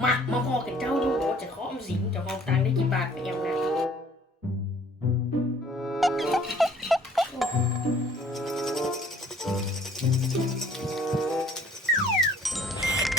มามาพอกันเจ้าดูว่าจะเคาะออมสินจะเอตังค์ได้กี่บาทไปเอานะ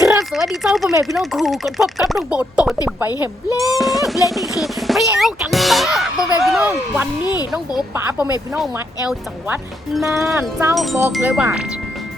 ครับสวัสดีเจ้าพ่อแม่พี่น้องครูกดพบกับน้องโบโตติ่มไว้เห็มแล้วและนี่คือไปแอลกันต่อพ่อแม่พี่น้องวันนี้น้องโบป๋าพ่อแม่พี่น้องมาแอลจังหวัดน่านเจ้าบอกเลยว่า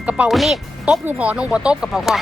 กระเป๋านี่โต๊ะมือพอน้องโบโต๊ะกระเป๋าพอ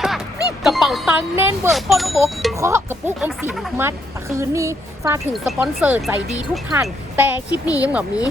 กระเป๋าตังค์แน่นเบอร์พ่อน้องโบเคาะกระปุกอมสินมัดคืนนี้ฝากถึงสปอนเซอร์ใจดีทุกท่าน แต่คลิปนี้ยังแบบนี้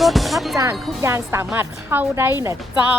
รถครับจางทุกอย่างสามารถเข้าได้นะเจ้า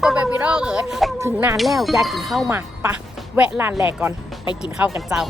พ่อแม่พี่น้องเอ๋ยถึงนานแล้วอยากกินข้าวมาปะแวะร้านแรกก่อนไปกินข้าวกันเจ้า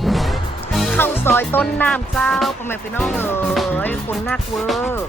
ข้าวซอยต้นน้ำเจ้าพ่อแม่พี่น้องเอ๋ยคุณนักเวอร์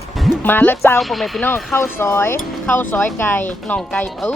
มาแล้วเจ้าพ่อแม่พี่น้องข้าวซอยข้าวซอยไก่น่องไก่เอ้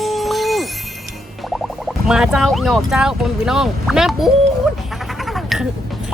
ย มาเจ้าหยอกเจ้าพ่อแม่พี่น้องหน้าปูน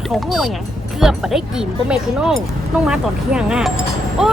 เขาห้อยอย่างเกือบมาได้กินพ่อแม่พี่น้องน้องมาตอนเที่ยงอะโอ้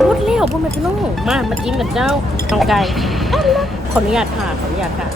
รวดเร็วพ่อแม่พี่น้องมามาจิ้มกันเจ้าน้องไก่ขออนุญาตค่ะขออนุญาตค่ะ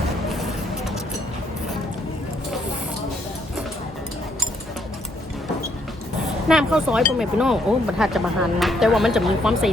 น้ำข้าวซอยพ่อแม่พี่น้องโอ้บรรทัดจะบาหันนะแต่ว่ามันจะมีความใส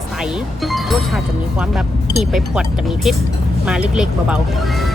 ๆรสชาติจะมีความแบบที่ไปปวดจะมีเผ็ดมาเล็กๆเบาๆ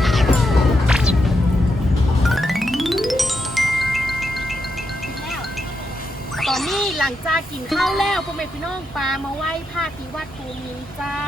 หลังจากกินข้าวแล้วพ่อแม่พี่น้องปลามาไหว้พระที่วัดภูมินเจ้า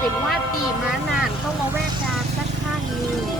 เป็นวัดตีมานานต้องมาแวะกรากสักข้างหนึง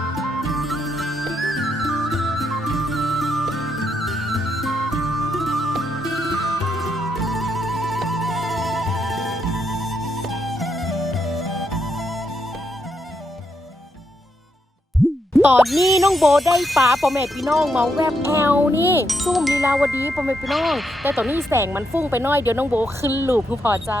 ตอนนี้น้องโบได้ปลาพ่อแม่พี่น้องมาแวบแอวนี่ซุ่มลีลาวดีพ่อแม่พี่น้อง แต่ตอนนี้แสงมันฟุ้งไปหน้อยเดี๋ยวน้องโบขึ้นลูกผู้พอเจ้า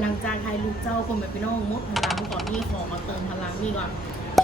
หลังจากถ่ายรูปเจ้าพ่อแม่พี่น้องหมดพลังตอนนี้ขอมาเติมพลังนี่ก่อน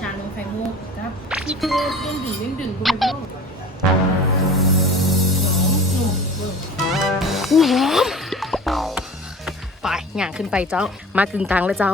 ชานมไข่มุกครับที่เพื่อเร่งดื่มเร่งดื่มพ่อแม่พี่น้องหอมนุ่มเบิ่งอู้หอมไปย่างขึ้นไปเจ้ามากึ่งกลางแล้วเจ้า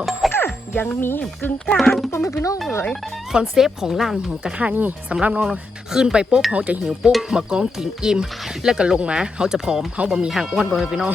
ยังมีแหมกึ่งกลางพ่อแม่พี่น้องเลยคอนเซปต์ของร้านหมูกระทะนี่สำหรับน้องเลยขึ้นไปปุ๊บเขาจะหิวปุ๊บมากองกินอิ่มแล้วก็ลงมาเขาจะพร้อมเขาบ่มีทางอ้วนพ่อแม่พี่น้อง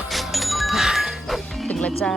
ถึงแล้วเจ้า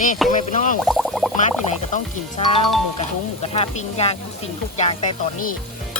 นี่พ่อแม่พี่น้องมาที่ไหนก็ต้องกินเช้าหมูกระทุงหมูกระทะปิ้งย่างทุกสิ่งทุกอย่างแต่ตอนนี้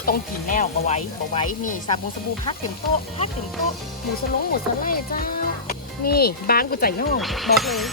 ต้องกินแนวบะไว้บะไว้นี่ซาบูสบูพักเต็มโต๊ะพักเต็มโต๊ะหมูสลงหมูสไลด์เจ้า นี่บางกูใจน้องบอกเลย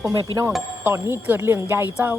พ่อแม่พี่น้อง ตอนนี้เกิดเรื่องใหญ่เจ้า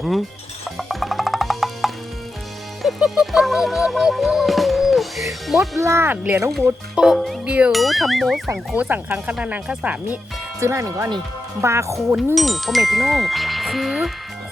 มดล้านเหรียญน้องโบทโตะเดียวทำโมสั่งโคสั่งครั้งคณานางข้าสามนี่ซื้อร้านหนึ่งก็อันนี้ บาโคนี่พ่อแม่พี่น้อง คือ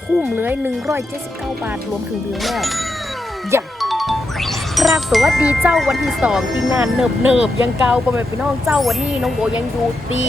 คุ้มเลย179บาท รวมถึงเดือนแล้วอย่างก ราบสวัสดีเจ้าวันที่สองทีมงานเนิบเนิบยังเกาพ่อแม่พี่น้องเจ้าวันนี้น้องโบยังอยู่ตี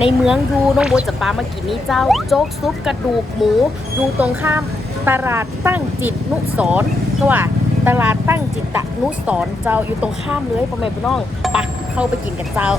ในเมืองยูน้องโบจะปามากินนี้เจ้าโจ๊กซุปกระดูกหมูอยู่ตรงข้ามตลาดตั้งจิตนุสรณ์ก็ว่าตลาดตั้งจิตตะนุสรณ์เจ้าอยู่ตรงข้ามเลยพ่อแม่พี่น้องไปเข้าไปกินกันเจ้า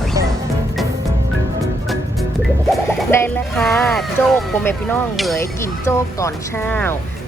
ได้แล้วค่ะโจ๊กพ่อแม่พี่น้องเหยกินโจ๊กตอนเช้า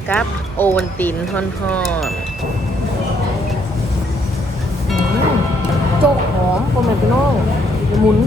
กับโอวันตินฮอนฮอน โจ๊กหอมพ่อแม่พี่น้องหมุน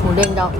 หมูเด้งดอก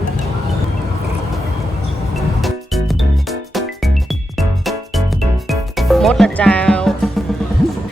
มดละเจ้า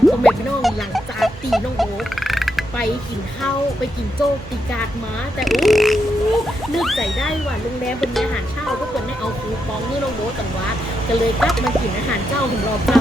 พ่อแม่พี่น้องหลังจากตีน้องโอ๊คไปกินข้าวไปกินโจ๊กตีกากหมาแต่โอ้นึกใจได้ว่าโรงแรมเป็นอาหารเช้าก็ควรได้เอาคูปองเมื่อน้องโบ๊ทตังวัดก็เลยกลับมากินอาหารเจ้าของเราเจ้า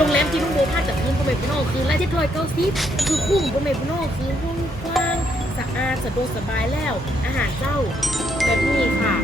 โรงแรมที่น้องโบพาจากเงินพ่อแม่พี่น้องคือไร่ที่ทอยเก้าซิปคือคุ้มพ่อแม่พี่น้องคือห้องกว้างสะอาดสะดวกสบายแล้ว อาหารเจ้าแบบนี้ค่ะ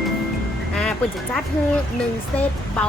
อ่าเปิดจะจัดคือหนึ่งเซตเบา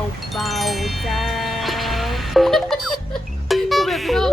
ๆเจ้าคือแบบพี่น้อง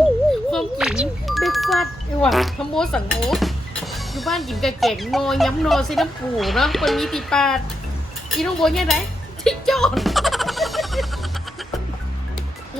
ความกินเบรกฟาสต์ไอ้หว่าขโมยสั่งโมอยู่บ้านกินกะเก่งนอย้ำนอใส่น้ำปูเนาะคนนี้ตีปาดอีน้องโบเนี่ยไหนที่จอด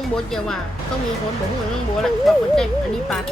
องโบทเกี่ยวว่า ต้องมีคนบอกว่าน้องโบทแหละว่าคนใจอันนี้ปัด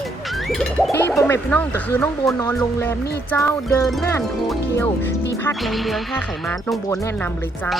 นี่พ่อแม่พี่น้องแต่คือน้องโบนอนโรงแรมนี่เจ้าเดินน่านโฮเทลตีพักในเมืองท่าไขมันน้องโบแนะนำเลยเจ้า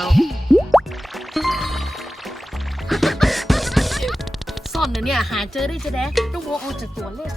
ซ่อนนะเนี่ยหาเจอได้จะแดะน้องโบออกจากตัวเลข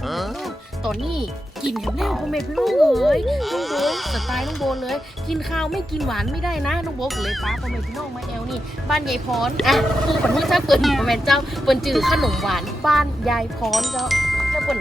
ตอนนี้ กินแถมแล้วพ่อแม่พี่น้องเลยน้องโบสไตล์น้องโบเลย กินข้าวไม่กินหวานไม่ได้นะน้องโบก็เลยป้าพ่อแม่พี่น้องมาแอลนี่ บ้านยายพรอะครูปันมือเจ้าเปิดพ่อแม่เจ้าเปิดจือขนมหวานบ้านยายพรเจ้าแล้าเปิด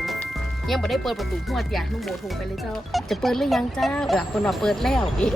ยังไม่ได้เปิดประตูหัวจ้ะน้องโบโทรไปเลยเจ้า จะเปิดหรือยังเจ้าเออคนว่าเปิดแล้วอีก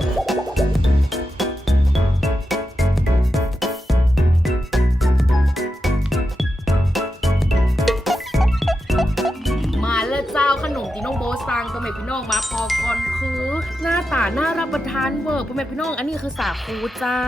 ประทานเวิร์พ่อแม่พี่น้อง อันนี้คือสาคูเจ้า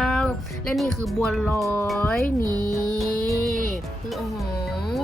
และนี่คือบัวลอยนี่คืออือหื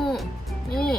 อนี่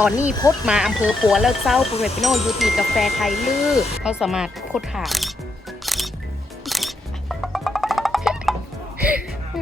ตอนนี้พดมาอำเภอปัวแล้วเจ้าปุเรปิโนยูตีกาแฟไทยลือเขาสามารถพดหา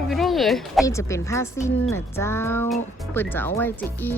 ไม่ต้องเลยนี่จะเป็นผ้าสิ้นนะเจ้า เปิ่นจะเอาไว้จะอี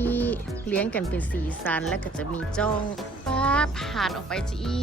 เลี้ยงกันเป็นสีสันแล้วก็จะมีจ้องป้าผ่านออกไปจะอี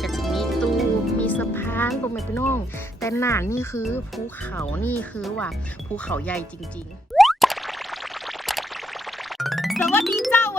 ก็จะมีตูมีสะพานปุเรปิโนแต่หนานนี่คือภูเขานี่คือว่าภูเขาใหญ่จริง ๆ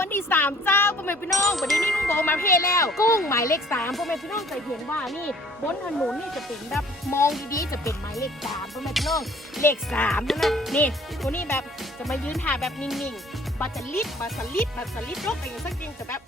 วันที่สามเจ้าพ่อแม่พี่น้องวันนี้นี่ลุงโบมาเพศแล้ว กุ้งหมายเลขสามพ่อแม่พี่น้องจะเห็นว่านี่บนถนนนี่จะเป็นแบบมองดีๆจะเป็นหมายเลขสามพ่อแม่พี่น้องเลขสามนะนะนี่ตัวนี้แบบจะมายืนถ่ายแบบนิ่งๆบัตจลิดบัตจะลิดบัตจะลิดลกไรอย่างสักอย่างจะแบบ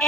เอ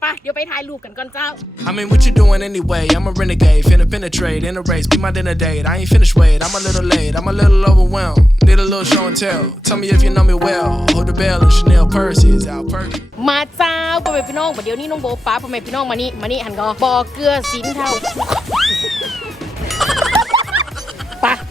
ไปเดี๋ยวไปถ่ายรูปกันก่อนเจ้า I mean, what you doing anyway? I'm a renegade, finna penetrate in a race, be my dinner date. I ain't finished wait, I'm a little late, I'm a little overwhelmed. Need a little show and tell. Tell me if you know me well. Hold the bell and Chanel purses out Perky. มาเจ้าพ่อแม่พี่น้องเดี๋ยวนี้น้องโบป้าพ่อแม่พี่น้องมานี่มานี่หันก็บอเกลือสินเท่า ปะ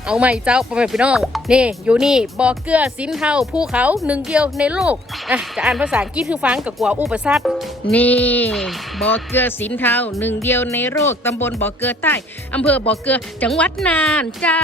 เอาใหม่เจ้าพ่อแม่พี่น้องนี่อยู่นี่บอเกลือสินเทาภูเขาหนึ่งเดียวในโลกอะจะอ่านภาษาอังกฤษคือฟังกับกว่าอุปสรรคนี่บอเกลือสินเทาหนึ่งเดียวในโลกตำบลบอเกลือใต้อำเภอบอเกลือจังหวัดน่านเจ้า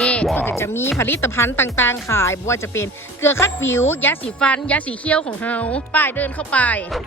นี่มันก็จะมีผลิตภัณฑ์ต่างๆ ขายว่าจะเป็นเกลือคัดผิว ยาสีฟัน ยาสีเขี้ยวของเฮาป้ายเดินเข้าไป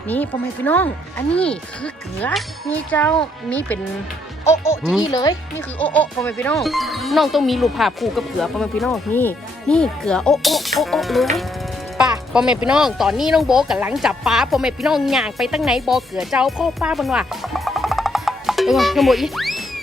นี่พ่อแม่พี่น้อง อันนี้คือเกลือนี่เจ้านี่เป็นโอโอที่เลย นี่คือโอโอพ่อแม่พี่น้องน้องต้องมีรูปภาพคู่กับเกลือพ่อแม่พี่น้องนี่ นี่เกลือโอโอโอโอเลยป่ะพ่อแม่พี่น้อง ตอนนี้น้องโบกับหลังจับป้าพ่อแม่พี่น้องย่างไปตั้งไหนบอเกลือเจ้าพ่อป้าบนว่าเออน้องโบอี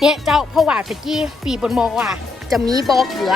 เนี่ยเจ้าพ่อว่าตะกี้ปีบนมอว่า จะมีบอเขือ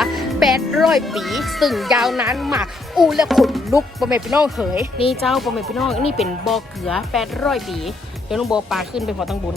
800ปีซึ่งยาวนานมากอู้และขนลุกปอแม่พี่น้องเขยนี่เจ้าปอแม่พี่น้องนี่เป็นบอเขือ800ปี เดี๋ยวลุงโบปลาขึ้นไปพอตั้งบุญ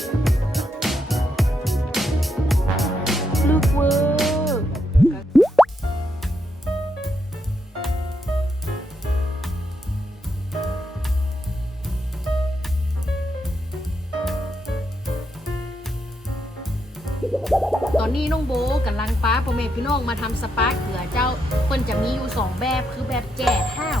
กำลังป้าปอแม่พี่น้องมาทำสปาเขือเจ้าเปิ้นจะมีอยู่ 2 แบบคือแบบแจ่ห้าว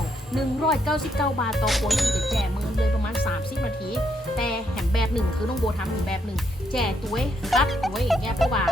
199 บาทต่อคนที่จะแจ่มือเลยประมาณ 30 นาที แต่แหมแบบหนึ่งคือน้องโบทำอีกแบบหนึ่งแจ่ตัวคัดตัวอย่างเงี้ยเพราะว่า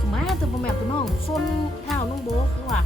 สมัยตัวปอแม่พี่น้องส้นเท้าน้องโบคือว่า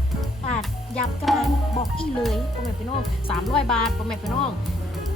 อาจยับกันบอกอีเลยปอแม่พี่น้อง300 บาทปอแม่พี่น้อง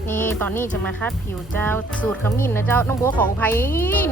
นี่ตอนนี้จะมาคัดผิวเจ้าสูตรขมิ้นนะเจ้าน้องโบของไผ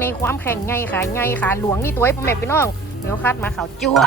ในความแข็งไงขาไงขาหลวงนี่ตัวไอ้พ่อแม่พี่น้อง เดี๋ยวคัดมาเขาจั่ว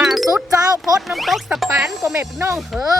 ล่าสุดเจ้าพดน้ำตกสปันพ่อแม่พี่น้องเฮ้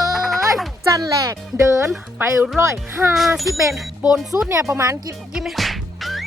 ย จันแหลกเดินไปร้อยห้าสิบเมตรบนสุดเนี่ยประมาณกี่กี่เมตร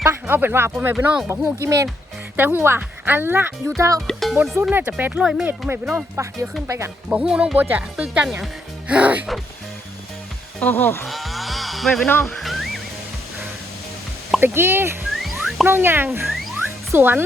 ปะเอาเป็นว่าพ่อแม่พี่น้องบอกหูกี่เมตรแต่หูว่าอันละอยู่เจ้าบนสุดน่าจะแปดร้อยเมตรพ่อแม่พี่น้องปะเดี๋ยวขึ้นไปกันบอกหูน้องโบจะตึกจันอย่างเฮ้โอ้โหไม่ไปน้องตะกี้น้องยางสวน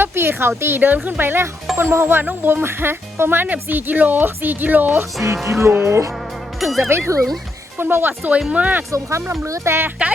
ก็ปีเขาตีเดินขึ้นไปแล้ว คนบอกว่าน้องบัวมาประมาณแบบ4กิโล4กิโล4กิโล ถึงจะไปถึง คนบอกว่าสวยมากสมคำลำลือแต่ไกล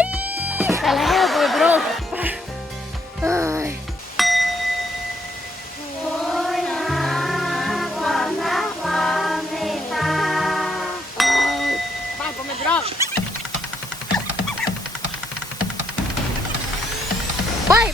แต่แล้วโบยโบรความรักความเมตตาป้าก็ไม่รอด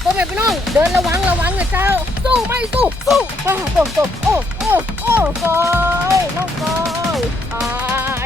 พ่อแม่พี่น้องเดินระวังระวังนะเจ้า สู้ไม่สู้สู้อ่าตบตบโอ้โอ้โอ้กอยน้องกอยอา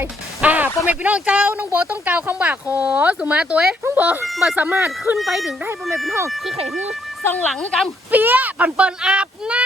ยอ่าพ่อแม่พี่น้องเจ้าน้องโบต้องกล่าวคำว่าขอสุมาตัวเองน้องโบมาสามารถขึ้นไปถึงได้พ่อแม่พี่น้องคือไข่หูซองหลังกำเปียปันเปิลอาบนะ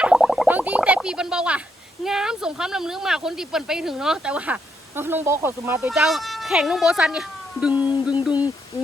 บางทีแต่ปีปันบอกว่างามสมคำลำลึกมาคนที่เปินไปถึงเนาะแต่ว่าน้องโบขอสุมาตัวเจ้า แข่งน้องโบซันเนี่ยดึงดึงดึงอื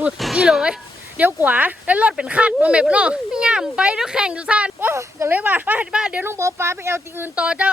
อนี่เลย เดี๋ยวกว่าแล้วรถเป็นคัดมาแบบเนาะง่ำไปแล้วแข่งจะซานโอ้ก็เลยว่าป้าป้าเดี๋ยวน้องโบป้าไปเอลตีอื่นต่อเจ้า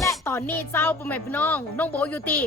และตอนนี้เจ้าป็นแบบพี่น้องน้องโบอยู่ตี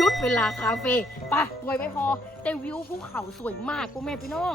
ยุดเวลาคาเฟ่ป่ะไวยไม่พอ แต่วิวภูเขาสวยมากพ่อแม่พี่น้อง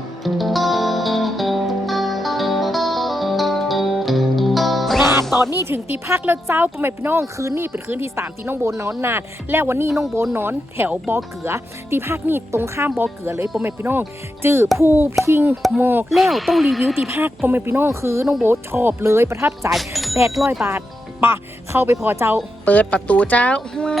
อนนี้ถึงตีพักแล้วเจ้าพ่อแม่พี่น้องคืนนี้เป็นคืนที่สามที่น้องโบนอนนาน แล้ววันนี้น้องโบนอนแถวบอเกือ ตีพักนี่ตรงข้ามบอเกือเลยพ่อแม่พี่น้อง จื่อภูพิงหมอกแล้วต้องรีวิวตีพักพ่อแม่พี่น้องคือน้องโบชอบเลยประทับใจแปดร้อยบาทป่ะเข้าไปพอเจ้า เปิดประตูเจ้าว้า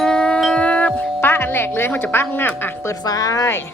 ป้าอันแรกเลยเขาจะป้าห้องน้ำอะเปิดไฟ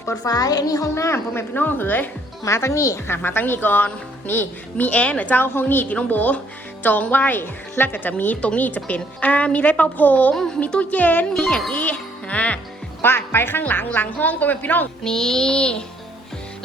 เปิดไฟอันนี้ห้องน้ำพ่อแม่พี่น้องเฮ้ยมาตั้งนี่ค่ะมาตั้งนี่ก่อน นี่มีแอร์นะเจ้าห้องนี่ตีน้องโบ จองไว้ แล้วก็จะมีตรงนี้จะเป็น อ่า มีได้เป่าผม มีตู้เย็น มีอย่างอีอ่าไปไปข้างหลังหลังห้องก็เป็นพี่น้อง นี่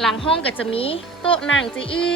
หลังห้องก็จะมีโต๊ะนั่งจีอี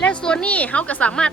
และส่วนนี้เขาก็สามารถ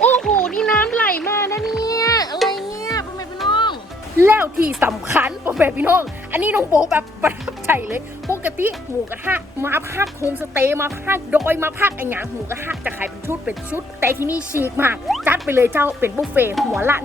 โอ้โห นี่น้ำไหลมานะเนี่ยอะไร แล้วที่สำคัญพ่อแม่พี่น้อง อันนี้น้องโบแบบประทับใจเลย ปกติหมูกระทะมาพักโฮมสเตย์มาพักดอยมาพักไอ้หยังหมูกระทะจะขายเป็นชุดเป็นชุด แต่ที่นี่ฉีกมากจัดไปเลยเจ้าเป็นบุฟเฟ่ต์หัวละ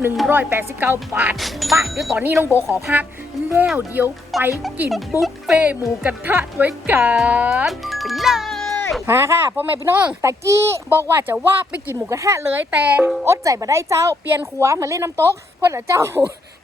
189 บาทป่ะเดี๋ยวตอนนี้น้องโบขอพัก แล้วเดี๋ยวไปกินบุฟเฟ่ต์หมูกระทะด้วยกันไปเลย ฮะค่ะพ่อแม่พี่น้องตะกี้บอกว่าจะว่าไปกินหมูกระทะเลย แต่อดใจมาได้เจ้าเปลี่ยนขัวมาเล่นน้ำตกเพราะเดี๋ยวเจ้า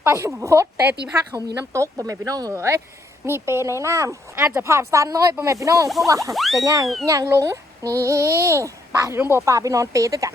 ไปโพสแต่ตีพักเขามีน้ำตกพ่อแม่พี่น้องเอ๋ยมีเปรในน้ำอาจจะภาพสั้นน้อยพ่อแม่พี่น้องเพราะว่าจะย่างย่างลงนี่ป่าลุงโบป่าไปนอนเปรด้วยกัน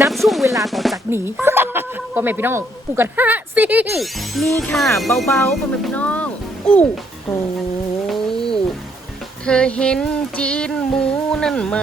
นับช่วงเวลาต่อจากนี้พ่อแม่พี่น้องปูกระทะสิ นี่ค่ะ เบาๆพ่อแม่พี่น้อง อู้โหเธอเห็นจีนหมูนั่นไหม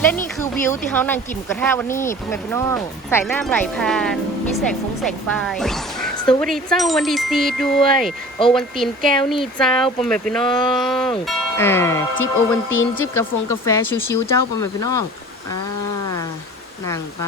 และนี่คือวิวที่เขานั่งกินหมูกระทะวันนี้พ่อแม่พี่น้อง สายน้ำไหลผ่าน มีแสงฟงแสงไฟ สวัสดีเจ้าวันดีซีด้วย โอวันตินแก้วนี่เจ้าพ่อแม่พี่น้อง อ่า จิบโอวันตินจิบกาแฟกาแฟชิวๆเจ้าพ่อแม่พี่น้อง อ่านั่งไป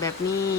แบบนี้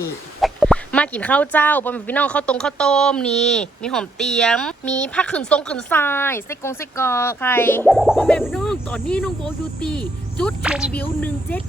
มากินข้าวเจ้าพ่อแม่พี่น้องข้าวตรงข้าวต้มนี่ มีหอมเตียม มีผักขืนทรงขืนทรายไส้กงไส้กรอกไข่พ่อแม่พี่น้องตอนนี้น้องโบอยู่ตีจุดชมวิว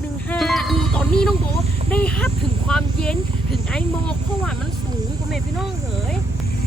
1715อืมตอนนี้น้องโบได้ฮับถึงความเย็นถึงไอ้หมอกเพราะว่ามันสูงพ่อแม่พี่น้องเอ๋ย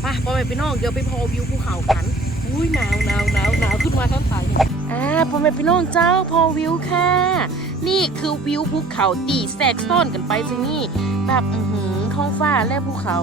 ไปพ่อแม่พี่น้องเดี๋ยวไปพอวิวภูเขากันอุ้ยหนาวหนาวหนาวหนาวขึ้นมาทั้งสายเนี่ยอ่าพ่อแม่พี่น้องเจ้าพอวิวค่ะ นี่คือวิวภูเขาตีแทรกซ่อนกันไปสินี่แบบอือหือ ท้องฟ้าและภูเขา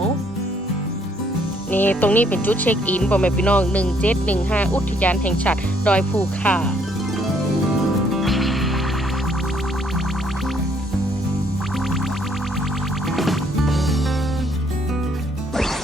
นี่ตรงนี้เป็นจุดเช็คอินพ่อแม่พี่น้อง1715 อุทยานแห่งชาติดอยภูขา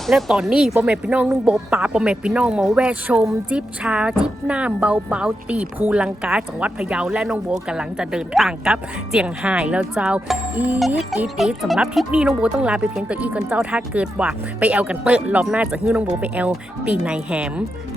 และตอนนี้พ่อแม่พี่น้องนุ่งโบป่าพ่อแม่พี่น้องมาแวะชม จิบชา จิบน้ำเบาๆตีภูลังกาจังหวัดพะเยาและน้องโบกำลังจะเดินทางกลับ เจียงไฮ้แล้วเจ้าอีดอีดอีดสำหรับทริปนี้น้องโบต้องลาไปเพียงตัวอีกก่อนเจ้าถ้าเกิดว่าไปแอลกันเตอะรอบหน้าจะฮื้อน้องโบไปแอลตีในแหม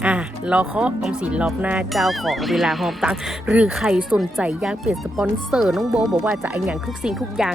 อะรอเคาะอมสินรอบหน้าเจ้าของเวลาหอมตังหรือใครสนใจอยากเปลี่ยนสปอนเซอร์น้องโบบอกว่าจะเอาอย่างทุกสิ่งทุกอย่าง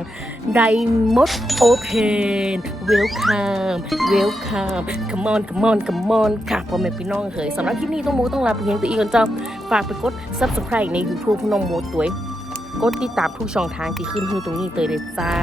ได้มดโอเพนเวลคัมเวลคัมคัมอนคัมอนคัมอนค่ะพ่อแม่พี่น้องเฮ้ยสำหรับคลิปนี้ต้องโบต้องลาไปเพียงตัวอีกก่อนเจ้าฝากไปกด subscribe ใน YouTube น้องโบตัวกดติดตามทุกช่องทางที่ขึ้นที่ตรงนี้เตยเลยเจ้า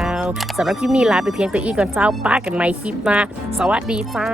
สำหรับคลิปนี้ลาไปเพียงตัวอีกก่อนเจ้าป้ากันใหม่คลิปมาสวัสดีเจ้า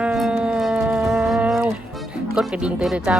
กดกระดิ่งเตยเลยเจ้า